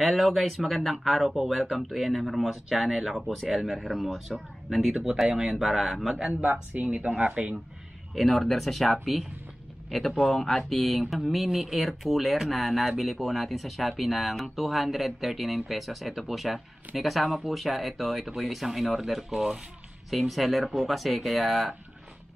Hello guys, magandang araw po. Welcome to ENM Hermoso Channel. Ako po si Elmer Hermoso. Nandito po tayo ngayon para mag-unboxing nitong aking in-order sa Shopee. Ito po ang ating mini air cooler na nabili po natin sa Shopee ng 239 pesos. Ito po siya. May kasama po siya. Ito, ito po yung isang in-order ko. Same seller po kasi kaya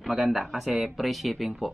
maganda kasi free shipping po.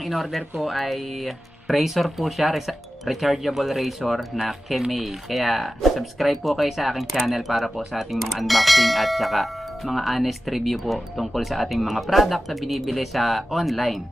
Isang in-order ko ay razor po siya, rechargeable razor na Kemei. Kaya subscribe po kayo sa aking channel para po sa ating mga unboxing at saka mga honest review po tungkol sa ating mga product na binibili sa online.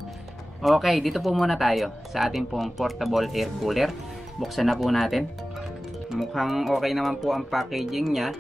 Okay, dito po muna tayo sa ating pong portable air cooler. Buksan na po natin. Mukhang okay naman po ang packaging niya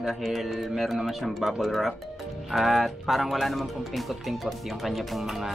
dahil meron naman siyang bubble wrap at parang wala naman pong pingkot-pingkot yung kanya pong mga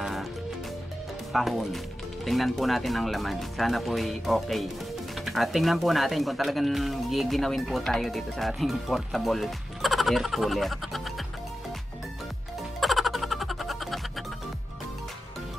kahon. Tingnan po natin ang laman. Sana po ay okay. At tingnan po natin kung talagang giginawin po tayo dito sa ating portable air cooler.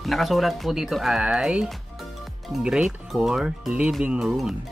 Nakasulat po dito ay great for living rooms,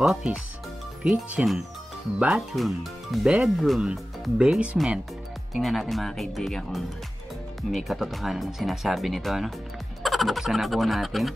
office, kitchen, bathroom, bedroom, basement. Tingnan natin mga kaibigan kung may katotohanan ang sinasabi nito ano. Buksan na po natin.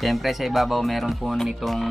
Siyempre sa ibabaw meron po nitong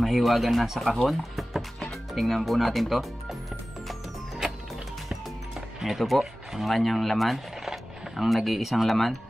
mahiwagan na sa kahon. Tingnan po natin to. Ito po ang kanyang laman. Ang nag-iisang laman.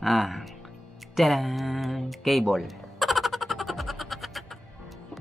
Ah. Tadaan! Cable.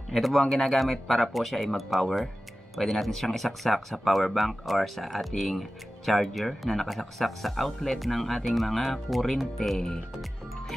Ito po ang ginagamit para po siya ay mag-power. Pwede natin siyang isaksak sa power bank or sa ating charger na nakasaksak sa outlet ng ating mga kurente.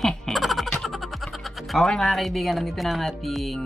okay mga kaibigan, nandito na ang ating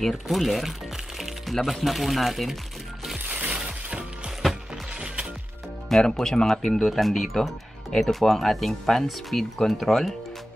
air cooler. Labas na po natin. Meron po siya mga pindutan dito. Ito po ang ating fan speed control.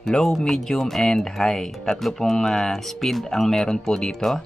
Low, medium, and high. Tatlo pong uh, speed ang meron po dito.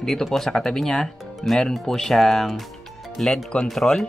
Dito po sa katabi niya, meron po siyang LED control.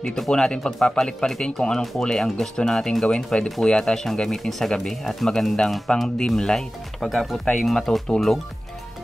Dito po natin pagpapalit-palitin kung anong kulay ang gusto natin gawin. Pwede po yata siyang gamitin sa gabi at magandang pang dim light pagka po tayong matutulog.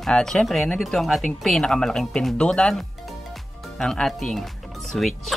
At syempre, nandito ang ating pinakamalaking pindutan, ang ating switch.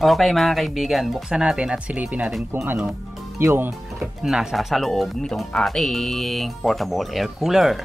Okay mga kaibigan, buksan natin at silipin natin kung ano yung nasa sa loob nitong ating portable air cooler.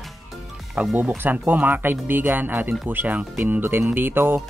Pagbubuksan po mga kaibigan, atin po siyang pindutin dito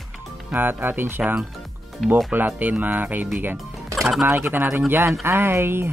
at atin siyang buklatin mga kaibigan. At makikita natin dyan ay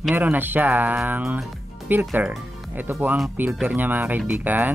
meron na siyang filter. Ito po ang filter niya mga kaibigan.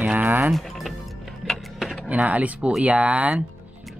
Yan. Inaalis po yan.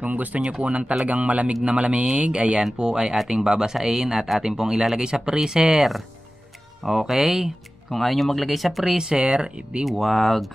Kung gusto nyo po ng talagang malamig na malamig, ayan po ay ating babasain at ating pong ilalagay sa freezer. Okay? Kung ayaw nyo maglagay sa freezer, hindi wag.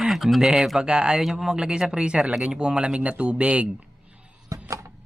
hindi, pag ayaw nyo po maglagay sa freezer, lagay nyo po malamig na tubig.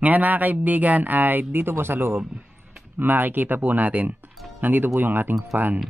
Ngayon mga kaibigan ay dito po sa loob, makikita po natin, nandito po yung ating fan.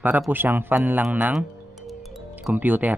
Para po siyang fan lang ng computer.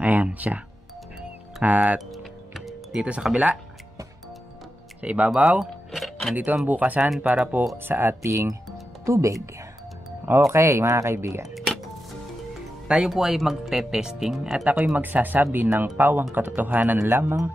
Ayan siya. At dito sa kabila sa ibabaw nandito ang bukasan para po sa ating tubig okay mga kaibigan tayo po ay magte-testing at ako'y magsasabi ng pawang katotohanan lamang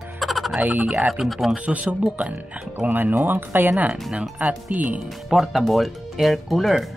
ay atin pong susubukan kung ano ang kakayanan ng ating portable air cooler.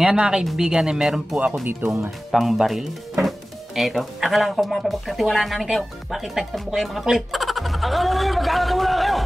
Ngayon mga kaibigan ay meron po ako ditong pang baril eto akala ko mga papagkatiwalaan namin kayo. Bakit tagtambo kayo mga palit Akala mo yung magkakatula kayo!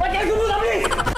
Ba't kayo gumunta, please?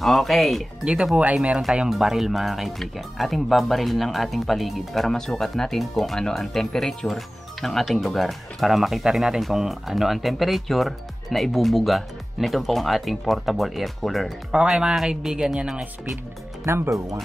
Okay, dito po ay meron tayong baril mga kaibigan. Ating babaril ng ating paligid para masukat natin kung ano ang temperature ng ating lugar. Para makita rin natin kung ano ang temperature na ibubuga nito po ang ating portable air cooler. Okay mga kaibigan, yan ang speed number 1.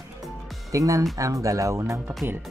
Tingnan ang galaw ng papel.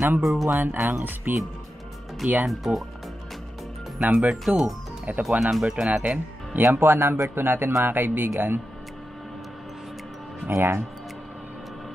Number 1 ang speed. Iyan po Number 2, Ito po ang number 2 natin. Yan po ang number 2 natin mga kaibigan. Ayan.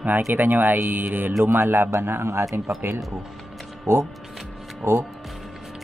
Makikita nyo ay lumalaban na ang ating papel. Oh. Oh. Oh.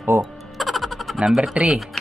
Oh. Number 3.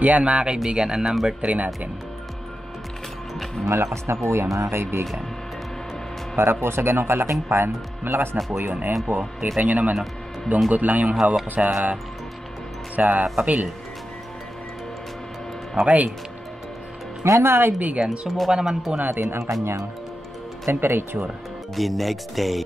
Yan mga kaibigan, ang number 3 natin. Malakas na po yan mga kaibigan. Para po sa ganong kalaking pan, malakas na po yun. Ayan po, kita nyo naman, oh, dunggot lang yung hawak ko sa sa papel. Okay. Ngayon mga kaibigan, subukan naman po natin ang kanyang temperature. The next day.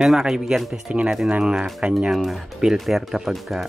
Yan mga kaibigan, testingin natin ang uh, kanyang uh, filter kapag uh,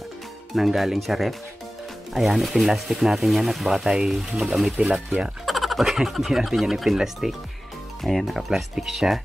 nanggaling sa ref. Ayan, ipinlastic natin yan at baka tayo mag-amoy tilapia. Pag hindi natin yan ipinlastic. Ayan, naka-plastic siya.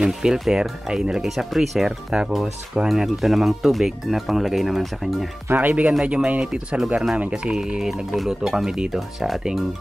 Yung filter ay inilagay sa freezer. Tapos, kuha natin ito namang tubig na panglagay naman sa kanya. Mga kaibigan, medyo mainit dito sa lugar namin kasi nagluluto kami dito sa ating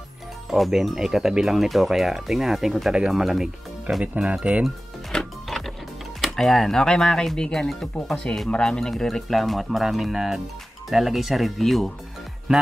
oven. Ay katabi lang nito kaya tingnan natin kung talagang malamig. Kabit na natin. Ayan, okay mga kaibigan, ito po kasi marami nagre-reklamo at marami naglalagay sa review na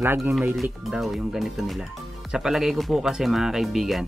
laging may leak daw yung ganito nila. Sa palagay ko po kasi mga kaibigan,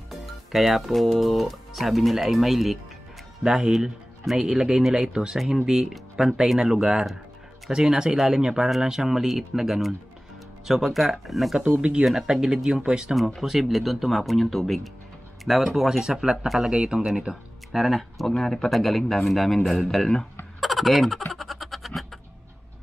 kaya po sabi nila ay may leak dahil naiilagay nila ito sa hindi pantay na lugar. Kasi yung nasa ilalim niya para lang siyang maliit na ganun. So pagka nagkatubig yun at tagilid yung pwesto mo, posible doon tumapon yung tubig. Dapat po kasi sa flat nakalagay itong ganito. Tara na, huwag na natin patagalin. Damin-damin dal-dal, no? Game!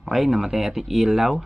Okay, namatay ating ilaw.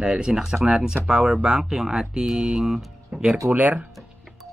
Dahil sinaksak natin sa power bank yung ating air cooler.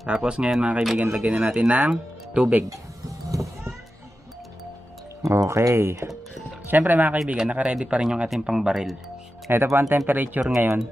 Tapos ngayon mga kaibigan, lagyan na natin ng tubig. Okay. Siyempre mga kaibigan, naka-ready pa rin yung ating pang baril. Ito po ang temperature ngayon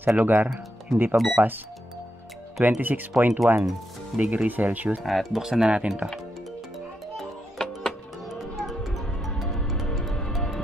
sa lugar. Hindi pa bukas. 26.1 degree Celsius. At buksan na natin to.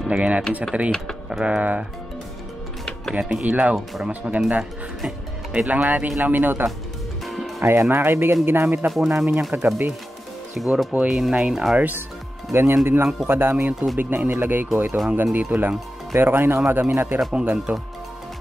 Lagay natin sa tray para lagyan natin ilaw para mas maganda. Wait lang lang natin ilang minuto. Ayan mga kaibigan, ginamit na po namin yung kagabi. Siguro po ay 9 hours. Ganyan din lang po kadami yung tubig na inilagay ko. Ito hanggang dito lang. Pero kanina umaga may natira pong ganito.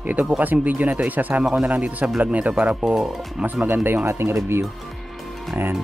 Ito po kasing video na ito isasama ko na lang dito sa vlog na ito para po mas maganda yung ating review. Ayan.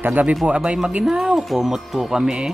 Kagabi po abay maginaw. Kumot po kami eh.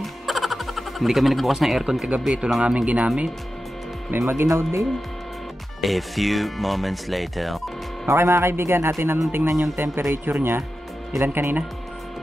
Hindi kami nagbukas ng aircon kagabi. Ito lang aming ginamit. May maginaw din. A few moments later. Okay mga kaibigan, atin na tingnan yung temperature niya. Ilan kanina?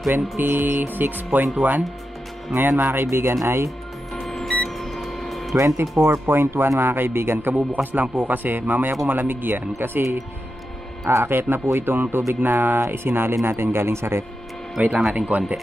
26.1. Ngayon mga kaibigan ay 24.1 mga kaibigan. Kabubukas lang po kasi mamaya po malamig yan kasi aakit na po itong tubig na isinalin natin galing sa ref. Wait lang natin konti.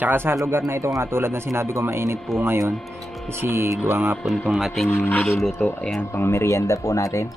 Tsaka sa lugar na ito nga tulad ng sinabi ko mainit po ngayon kasi gawa nga po itong ating niluluto. Ayan, pang merienda po natin.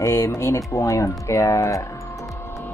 Eh, mainit po ngayon. Kaya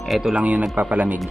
ito lang yung nagpapalamig.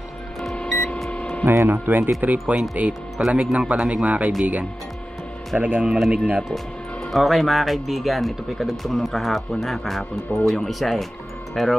Ayan o, 23.8. Palamig ng palamig mga kaibigan. Talagang malamig nga po. Okay mga kaibigan, ito po yung kadugtong nung kahapon ha. Kahapon po yung isa eh. Pero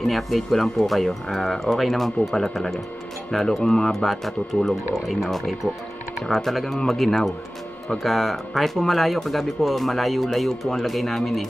ini-update ko lang po kayo. Uh, okay naman po pala talaga. Lalo kung mga bata tutulog, okay na okay po. Tsaka talagang maginaw. Pagka, kahit po malayo, kagabi po malayo-layo po ang lagay namin eh.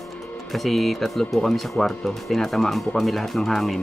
Kasi tatlo po kami sa kwarto. Tinatamaan po kami lahat ng hangin.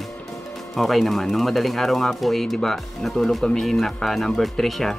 Okay naman. Nung madaling araw nga po eh, di ba, natulog kami in naka number 3 siya.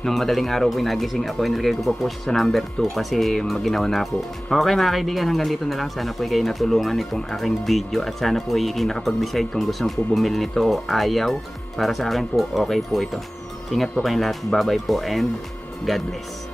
Nung madaling araw po nagising ako inilagay ko pa po siya sa number 2 kasi maginaw na po. Okay mga kaibigan hanggang dito na lang. Sana po kayo natulungan itong aking video at sana po kayo nakapag-decide kung gusto po bumili nito o ayaw. Para sa akin po okay po ito. Ingat po kayong lahat. Bye bye po and God bless